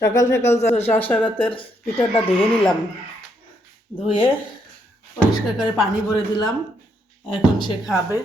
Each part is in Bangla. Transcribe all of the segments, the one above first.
সকাল সকাল রাতের পিঠাটা ধুয়ে নিলাম। ধুয়ে পরিষ্কার করে পানি ভরে দিলাম। এখন সে খাবে।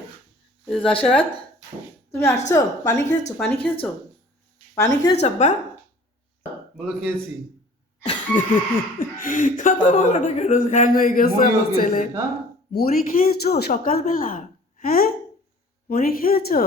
জাসারাত তুমি আসছো? পানি খেয়েছো? পানি খেয়েছো? পানি খেয়েছো আব্বা? বলো খেয়েছি। কত বড়টা কেন হ্যাং হয়ে গেছে আমার ছেলে। হ্যাঁ? মুড়ি খেয়েছো সকালবেলা? হ্যাঁ? মুড়ি খেয়েছো?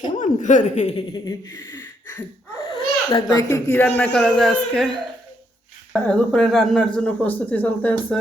কেমন করে? দেখ কি রান্না করা যায় আজকে। দুপুরে রান্নার জন্য প্রস্তুতি চলতে আছে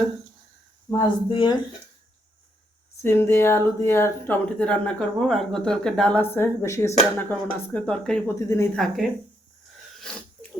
মাছ দিয়ে, সিম দিয়ে, আলু দিয়ে আর টমেটো দিয়ে রান্না করব। আর গতকালকে ডাল আছে, বেশি কিছু রান্না করব না। আজকে তরকারি প্রতিদিনই থাকে।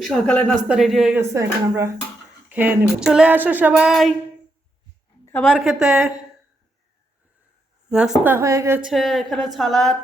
সকালে নাস্তা রেডি হয়ে গেছে, এখন আমরা খেয়ে নেব। চলে আসো সবাই, খাবার খেতে। নাস্তা হয়ে গেছে, এখানে সালাদ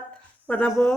বানাবো।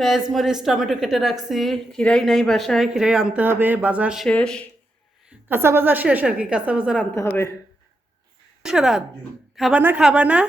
পেঁয়াজ, মরিচ, টমেটো কেটে রাখছি। খিরাই নাই বাসায় খিরাই আনতে হবে, বাজার শেষ। কাঁচা বাজার শেষ আর কি, কাঁচা বাজার আনতে হবে। সারাত, খাবা না খাবা না?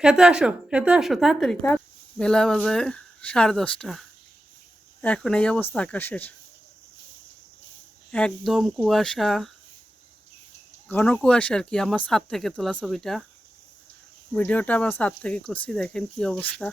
খেতে আসো খেতে আসো, তাড়াতাড়ি তাড় বেলা বাজে সাড়ে দশটা। এখন এই অবস্থা আকাশের। একদম কুয়াশা, ঘন কুয়াশা আর কি, আমার ছাদ থেকে তোলা ছবিটা। ভিডিওটা আমার ছাদ থেকে করছি, দেখেন কি অবস্থা।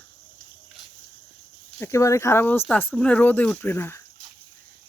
একেবারে খারাপ অবস্থা, আজকে মনে রোদে উঠবে না।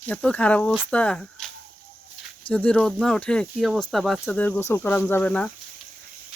এত খারাপ অবস্থা। যদি রোদ না ওঠে, কি অবস্থা? বাচ্চাদের গোসল করানো যাবে না।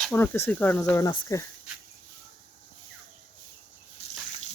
কোনো কিছুই করানো যাবে না আজকে।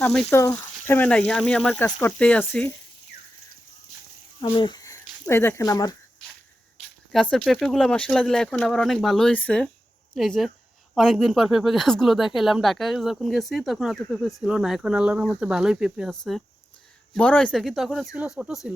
আমি তো থেমে নাই, আমি আমার কাজ করতেই আছি। আমি, এই দেখেন আমার গাছের পেঁপেগুলো মশলা দিলে এখন আবার অনেক ভালো হয়েছে। এই যে অনেক দিন পর পেঁপে গাছগুলো দেখাইলাম। ঢাকায় যখন গেছি, তখন অত পেঁপে ছিল না। এখন আল্লাহর রহমতে ভালোই পেঁপে আছে। বড় হয়েছে কি তখনও ছিল, ছোট ছিল।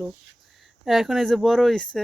এখন এই যে বড় হয়েছে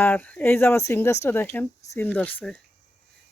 আর এই যে আমার সিম গাছটা দেখেন, সিম ধরছে।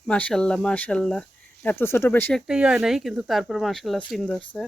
মাশাল্লাহ মাশাল্লাহ। এত ছোট বেশি একটাই হয় নাই, কিন্তু তারপর মাশাল্লাহ সিম ধরছে।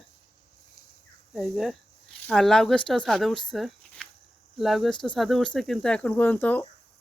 এই যে, আর লাউ গাছটাও ছাদে উঠছে। লাউ গাছটা ছাদে উঠছে, কিন্তু এখন পর্যন্ত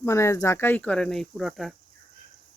মানে জাকাই করে নেই, পুরোটা।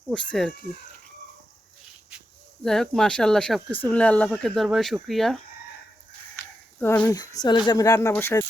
উঠছে আর কি। যাই হোক মাশাল্লাহ সব কিছু মিলে আল্লাহ পাকের দরবারে শুক্রিয়া। তো আমি চলে যে আমি রান্না বসাই।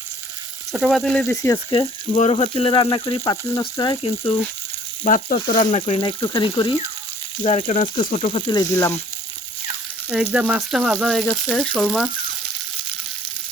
ছোটো পাতিলে দিছি আজকে, বড় পাতিলে রান্না করি, পাতিল নষ্ট হয়, কিন্তু ভাত তো রান্না করি না, একটুখানি করি। যার কারণে আজকে ছোটো পাতিলে দিলাম। একদম মাছটা ভাজা হয়ে গেছে, শোল মাছ।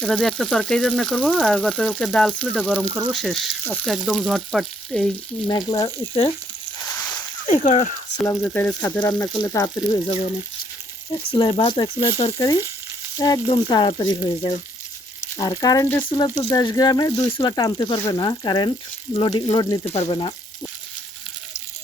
এটা দিয়ে একটা তরকারি রান্না করব, আর গতকালকে ডাল ছিল গরম করব, শেষ। আজকে একদম ঝটপট এই মেঘলা ইতে। এই করছিলাম যে তাই ছাদে রান্না করলে তাড়াতাড়ি হয়ে যাবে অনেক। এক চুলায় ভাত, এক চুলায় তরকারি, একদম তাড়াতাড়ি হয়ে যায়। আর কারেন্টের চুলা তো দেশ গ্রামে দুই চুলা টানতে পারবে না, কারেন্ট লোডিং, লোড নিতে পারবে না।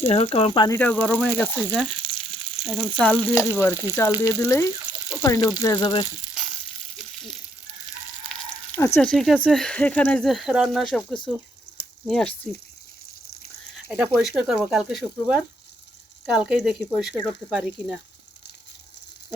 যাই হোক, আমার পানিটাও গরম হয়ে গেছে যে। এখন চাল দিয়ে দিব আর কি, চাল দিয়ে দিলেই পানিটা উতরে যাবে। আচ্ছা ঠিক আছে, এখানে যে রান্না সব কিছু নিয়ে আসছি। এটা পরিষ্কার করব, কালকে শুক্রবার। কালকেই দেখি পরিষ্কার করতে পারি কি না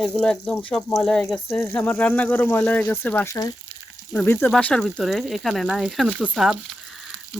এগুলো একদম সব ময়লা হয়ে গেছে। আমার রান্নাঘরও ময়লা হয়ে গেছে বাসায়। মানে ভিতরে, বাসার ভিতরে, এখানে না, এখানে তো ছাদ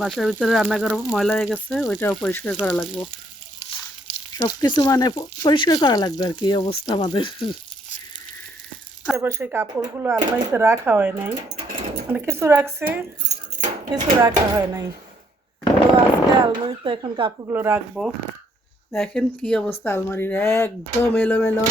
বাসার ভিতরে রান্নাঘর ময়লা হয়ে গেছে, ওইটাও পরিষ্কার করা লাগবো। সব কিছু মানে পরিষ্কার করা লাগবে আর কি অবস্থা আমাদের। তারপর সেই কাপড়গুলো আলমারিতে রাখা হয় নাই। মানে কিছু রাখছি, কিছু রাখা হয় নাই। তো আজকে আলমারিতে এখন কাপড়গুলো রাখব। দেখেন কি অবস্থা আলমারির, একদম এলোমেলো।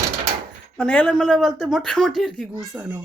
মানে এলোমেলো বলতে মোটামুটি আর কি গুছানো,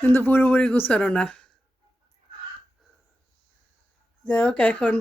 কিন্তু পুরোপুরি গুছানো না। যাই হোক, এখন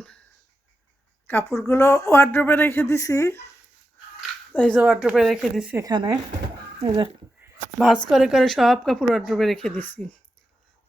কাপড়গুলো ওয়ার্ড্রোপে রেখে দিছি। এই যে ওয়ার্ড্রোপে রেখে দিছি এখানে। ভাজ করে করে সব কাপড় ওয়ার্ড্রোপে রেখে দিছি।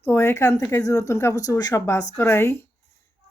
তো এখান থেকে যে নতুন কাপড় চোপড় সব ভাজ করাই,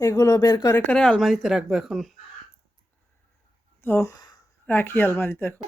এগুলো বের করে করে আলমারিতে রাখব এখন। তো রাখি আলমারিতে এখন।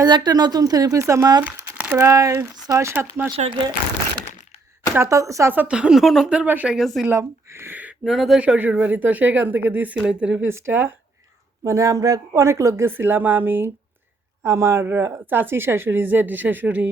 এই যে একটা নতুন থ্রি পিস আমার প্রায় ছয় সাত মাস আগে চাচা চাচা তো ননদের বাসায় গেছিলাম ননদের শ্বশুর বাড়ি তো সেখান থেকে দিয়েছিল এই থ্রি পিসটা মানে আমরা অনেক লোক গেছিলাম আমি আমার চাচি শাশুড়ি জেঠি শাশুড়ি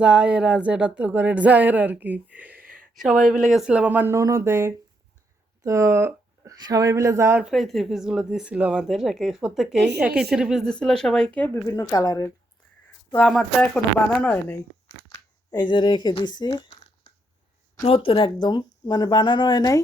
জায়েরা যেটা তো ঘরের জায়ের আর কি। সবাই মিলে গেছিলাম আমার ননদে। তো সবাই মিলে যাওয়ার পরে থ্রি পিসগুলো দিয়েছিল আমাদের। একে প্রত্যেকেই একই থ্রি পিস দিয়েছিল সবাইকে বিভিন্ন কালারের তো আমারটা এখনও বানানো হয় নাই। এই যে রেখে দিছি। নতুন একদম। মানে বানানো হয় নাই।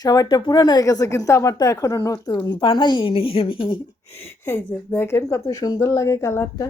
সবারটা পুরানো হয়ে গেছে কিন্তু আমারটা এখনও নতুন। বানাইই নি আমি। এই যে দেখেন কত সুন্দর লাগে কালারটা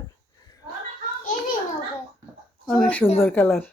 অনেক সুন্দর কালার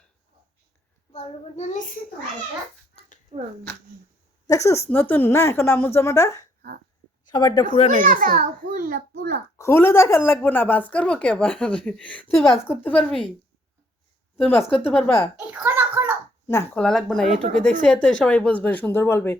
দেখছিস? নতুন না এখন আমুর জামাটা? সবারটা পুরানো হয়ে গেছে। খুলে দেখার লাগবো না বাস করব কে আবার? তুই বাস করতে পারবি? তুমি বাস করতে পারবা? না খোলা লাগবে না এটুকু দেখছি এতে সবাই বুঝবে সুন্দর বলবে।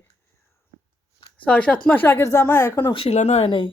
ছয় সাত মাস আগের জামা এখনও শিলানো হয় নাই।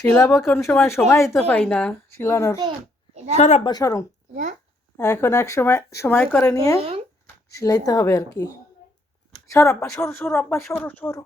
শিলাবো কোন সময়? সময় তো পাই না শিলানোর। সর আব্বা সরম এখন এক সময় সময় করে নিয়ে সিলাইতে হবে আর কি। সর আব্বা, সরো সরো আব্বা, সরো সরো।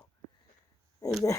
এই যে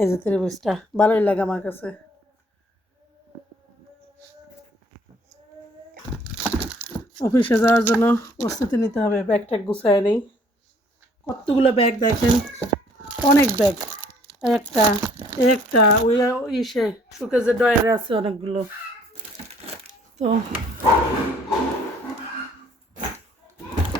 এই যে ত্রিভুজটা, ভালোই লাগে আমার কাছে। অফিসে যাওয়ার জন্য প্রস্তুতি নিতে হবে, ব্যাগ ট্যাগ গুছায় নেই। কতগুলো ব্যাগ দেখেন? অনেক ব্যাগ। একটা একটা, ওই ইসে সুকেজের ডয়ারে আছে অনেকগুলো। তো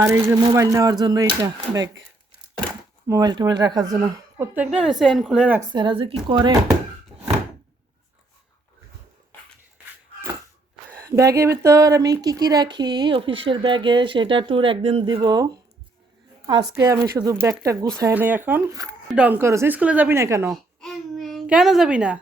আর এই যে মোবাইল নেওয়ার জন্য এইটা ব্যাগ। মোবাইল টোবাইল রাখার জন্য। প্রত্যেকটা চেন খুলে রাখছে। এরা যে কি করে? ব্যাগের ভিতর আমি কি কি রাখি? অফিসের ব্যাগে সেটা ট্যুর একদিন দিব। আজকে আমি শুধু ব্যাগটা গুছাই নেই এখন। ডং করছে। স্কুলে যাবি না কেন? কেন যাবি না?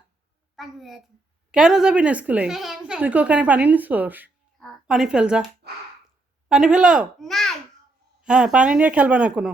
কেন যাবি না স্কুলে? তুই কি ওখানে পানি নিছোস পানি ফেল যা। পানি ফেলো? হ্যাঁ পানি নিয়ে খেলবা না কোনো।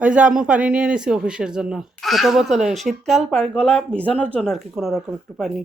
ওই যে আমি পানি নিয়ে নিছি অফিসের জন্য। ছোট বোতলে। শীতকাল গলা ভিজানোর জন্য আর কি কোনো রকম একটু পানি।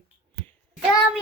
আমি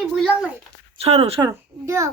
সরো সরো। দাও।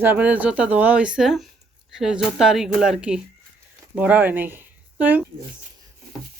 জাবেরের জুতা ধোয়া হয়েছে সেই জুতার ইগুলো আর কি ভরা হয় নাই। তুমি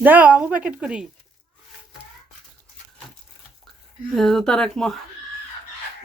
দাও আমু প্যাকেট করি। জোতার এক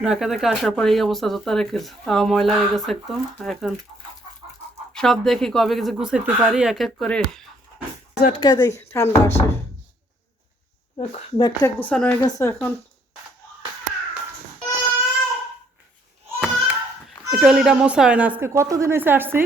ঢাকা থেকে আসার পরে এই অবস্থা জুতা রেখেছে তাও ময়লা হয়ে গেছে একদম। এখন সব দেখি কবে যে গুছাইতে পারি এক এক করে। ঝটকায় দেই ঠান্ডা আসে। ব্যাগ ট্যাগ গুছানো হয়ে গেছে এখন। টলিটা মশা হয় না আজকে কতদিন হয়েছে আসছি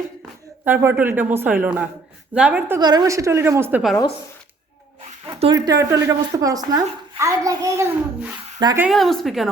তারপর টলিটা মশা হইল না। যাবের তো ঘরে বসে টলিটা মশতে পারোস। তুই টলিটা মশতে পারোস না? ঢাকায় গেলে মুসবি কেন?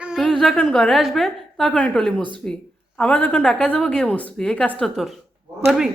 তুই যখন ঘরে আসবে তখনই টলি মুসবি আবার যখন ঢাকায় যাব গিয়ে মুসবি এই কাজটা তোর। করবি?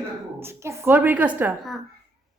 করবি এই কাজটা? হ্যাঁ।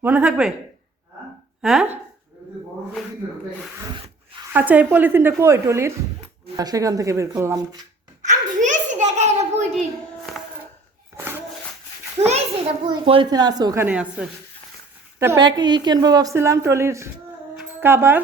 মনে থাকবে? হ্যাঁ? আচ্ছা এই পলিথিনটা কই টলির? আর সেখান থেকে বের করলাম। পলিথিন আছে ওখানে আছে। তা প্যাক ই কিনবো ভাবছিলাম টলির কাবার।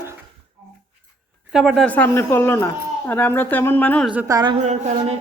কাবারটার সামনে পড়ল না। আর আমরা তো এমন মানুষ যে তাড়াহুড়োর কারণে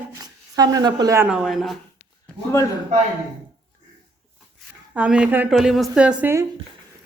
সামনে না পড়লে আনা হয় না। আমি এখানে টলি মুছতে আছি।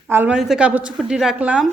আলমারিতে কাপড় চুপড়ি রাখলাম।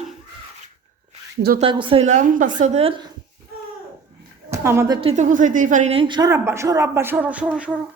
জুতা গুছাইলাম বাচ্চাদের। আমাদেরটি তো গুছাইতেই পারি নাই। সর আব্বা সর আব্বা, সরো সরো সরো।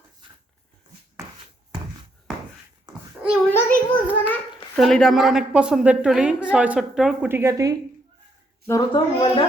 টলিটা আমার অনেক পছন্দের টলি, ছয় ছোট্ট কুটি কাটি ধরো তো মোবাইলটা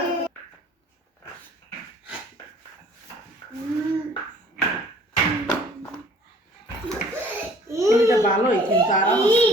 টলিটা ভালোই কিন্তু আরাম আছে।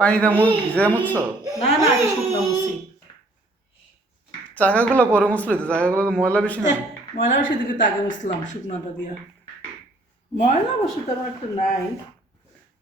পানি তেমন ভিজায় মুছছ? না না আগে শুকনো মুছি। চাকাগুলো পরে মুছলি তো চাকাগুলো তো ময়লা বেশি না? ময়লা বেশি দিকে তাকে মুছলাম শুকনোটা দিয়া। ময়লা অবশ্য তেমন একটা নাই।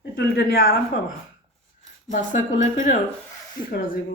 টলিটা নিয়ে আরাম পাবা। বাচ্চা কোলে করেও কি করা যাব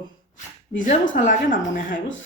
ভিজা বসা লাগে না মনে হয় বুঝছ?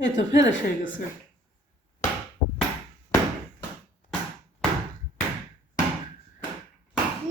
এই তো ফেরে হয়ে গেছে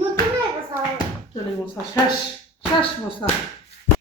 নতুন হয়ে গেছে আবার। চলে মশা শেষ শেষ মশা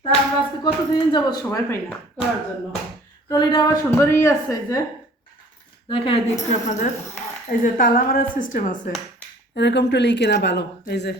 তা আমরা আজকে কতদিন যাবত সময় পাই না? করার জন্য। ট্রলিটা আবার সুন্দরই আছে এই যে। দেখাই দেখছি আপনাদের। এই যে তালা মারার সিস্টেম আছে। এরকম টলি কেনা ভালো। এই যে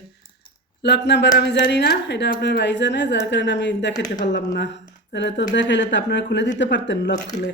লক নাম্বার আমি জানি না, এটা আপনার ভাই জানে, যার কারণে আমি দেখাতে পারলাম না। তাহলে তো দেখাইলে তো আপনারা খুলে দিতে পারতেন লক খুলে।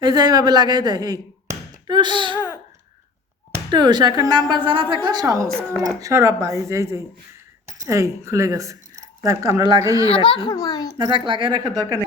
এই যে এইভাবে লাগাই দেয়, এই। টুস। টুস এখন নাম্বার জানা থাকলে সহজ। খোলা সরব্বা এই যে এই যে এই খুলে গেছে। দেখ আমরা লাগাইই রাখি। না থাক লাগাই রাখার দরকার নেই।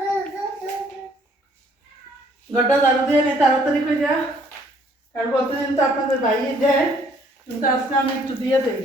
ঘরটা ঝাড়ু দিয়ে নেই তাড়াতাড়ি করে যা কারণ প্রতিদিন তো আপনাদের বাইরে দেয় কিন্তু আজকে আমি একটু দিয়ে দেই।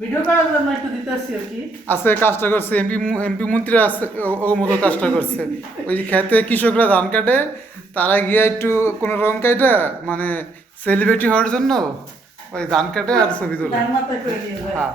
ভিডিও করার জন্য একটু দিতে আসছি আর কি। আজকে কাজটা করছে এমপি এমপি মন্ত্রী আছে ও- মতো কাজটা করছে। ওই যে খেতে কৃষকরা ধান কাটে তারা গিয়ে একটু কোনো রং কাইটা মানে সেলিব্রিটি হওয়ার জন্য ওই ধান কাটে আর ছবি তোলে। হ্যাঁ।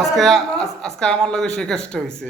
আজকে আজকে আমার লগে সে কাজটা হয়েছে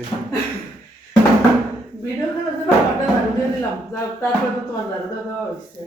ভিডিও জন্য ঘরটা ঝাড়ু দিয়ে দিলাম। তারপরে তো তোমার ঝাড়ুটা দেওয়া হয়েছে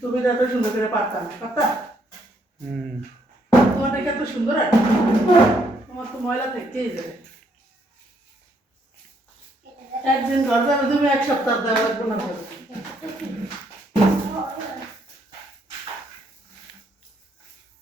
তুমি তো এত সুন্দর করে পারতাম পারতা? হুম। তোমার দেখে এত সুন্দর আর তোমার তো ময়লা থেকেই যাবে একদিন ঘর যাবে তুমি এক সপ্তাহ দেওয়া লাগবে না। ঘরে।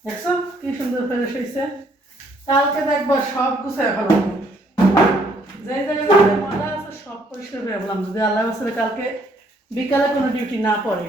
দেখছ কি সুন্দর হয়েছে কালকে দেখব সব গুছাই ফেলাম। যে যদি আল্লাহ কালকে বিকালে কোনো ডিউটি না পড়ে।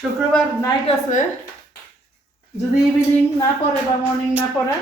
শুক্রবার নাইট আছে। যদি ইভিনিং না পড়ে বা মর্নিং না পড়ে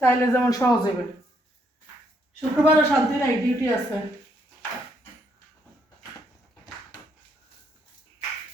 তাহলে যেমন সহজ হবে শুক্রবারও শান্তি নাই ডিউটি আছে।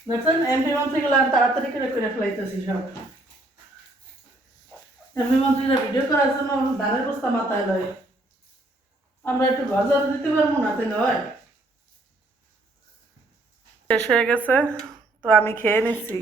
দেখছেন এমপি মন্ত্রীগুলো আর তাড়াতাড়ি করে করে ফেলাইতেছি সব। এমপি মন্ত্রীরা ভিডিও করার জন্য ধানের বস্তা মাথায় লয়। আমরা একটু বাজার দিতে পারব না, তাই নয়? শেষ হয়ে গেছে, তো আমি খেয়ে নিচ্ছি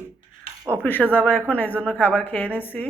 অফিসে যাব এখন, এই জন্য খাবার খেয়ে নিছি।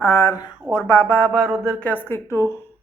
আর ওর বাবা আবার ওদেরকে আজকে একটু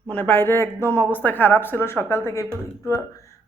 মানে বাইরে একদম অবস্থা খারাপ ছিল, সকাল থেকে একটু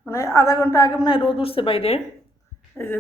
মানে আধা ঘণ্টা আগে মনে রোদ উঠছে বাইরে। এই যে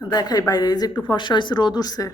দেখাই বাইরে, এই যে একটু ফর্সা হয়েছে, রোদ উঠছে।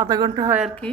আধা ঘণ্টা হয় আর কি।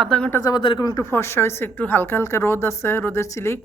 আধা ঘণ্টা যাবত এরকম একটু ফর্সা হয়েছে, একটু হালকা হালকা রোদ আছে, রোদের চিলিক।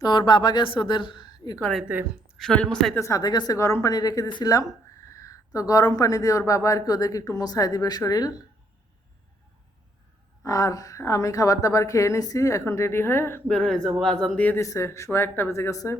তো ওর বাবা গেছে ওদের ই করাইতে। শরীর মোছাইতে ছাদে গেছে, গরম পানি রেখে দিছিলাম। তো গরম পানি দিয়ে ওর বাবা আর কি ওদেরকে একটু মোছাই দিবে শরীর। আর আমি খাবার দাবার খেয়ে নিছি, এখন রেডি হয়ে বের হয়ে যাব। আজান দিয়ে দিছে, সোয়া একটা বেজে গেছে।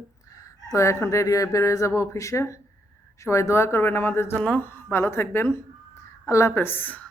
তো এখন রেডি হয়ে বের হয়ে যাব অফিসে। সবাই দোয়া করবেন আমাদের জন্য। ভালো থাকবেন। আল্লাহ হাফেজ।